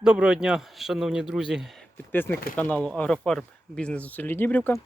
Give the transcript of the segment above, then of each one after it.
Доброго дня, шановні друзі, підписники каналу Агрофарм Бізнес у селі Дібрівка.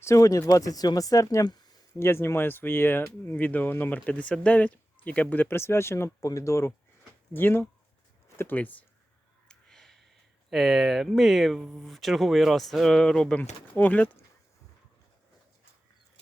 Сьогодні 27 серпня. Я знімаю своє відео номер 59, яке буде присвячено помідору Діно в теплиці. Е, Ми в черговий раз е, робимо огляд.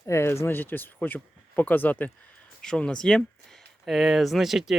Е, Значить, ось хочу показати, що в нас є. Значить,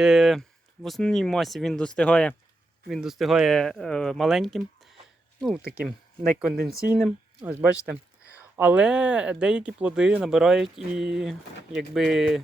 в основній масі він достигає він достигає е, маленьким, ну таким неконденційним, ось бачите. Але деякі плоди набирають і якби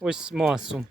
ось масу.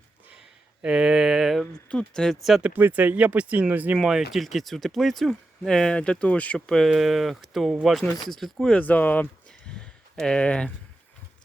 Е, тут ця теплиця, я постійно знімаю тільки цю теплицю, е, для того, щоб хто уважно слідкує за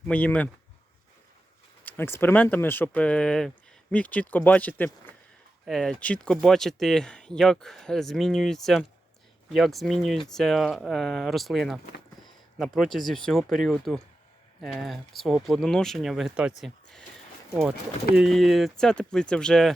моїми експериментами, щоб міг чітко бачити чітко бачити, як змінюється, як змінюється е, рослина на протязі всього періоду е, свого плодоношення, вегетації. От. І ця теплиця вже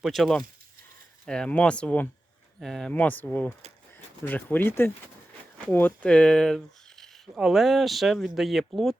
почала е, масово, е, масово вже хворіти. От, е, але ще віддає плод.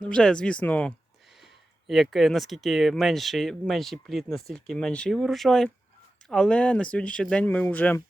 Вже, звісно, як е, наскільки менший, менший плід, настільки менший урожай. Але на сьогоднішній день ми вже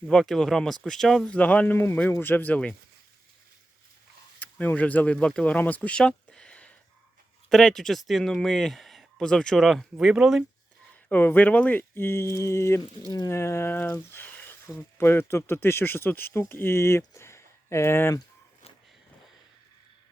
2 кг з куща в загальному ми вже взяли. Ми вже взяли 2 кг з куща. Третю частину ми позавчора вибрали, вирвали і е, тобто 1600 штук і е,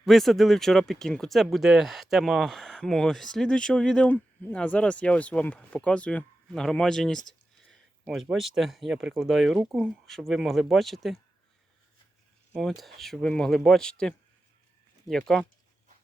Висадили вчора пекінку. Це буде тема мого слідуючого відео. А зараз я ось вам показую нагромадженість. Ось, бачите, я прикладаю руку, щоб ви могли бачити. От, щоб ви могли бачити, яка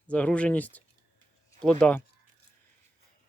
загруженість плода.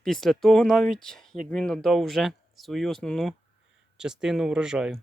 Після того навіть, як він надав вже свою основну частину врожаю.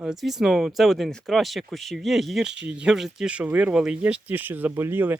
Е, Звісно, це один із кращих кущів. Є гірші, є вже ті, що вирвали, є ж ті, що заболіли.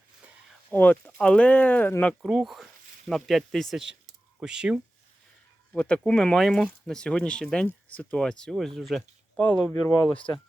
От, але на круг на 5 тисяч кущів. От таку ми маємо на сьогоднішній день ситуацію. Ось вже пало обірвалося.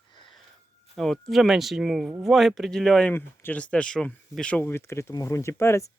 От, вже менше йому уваги приділяємо через те, що пішов у відкритому ґрунті перець.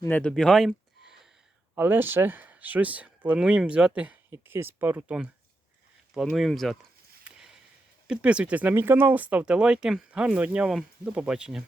Не добігаємо. Але ще щось плануємо взяти якихось пару тонн плануємо взяти. Підписуйтесь на мій канал, ставте лайки. Гарного дня вам, до побачення.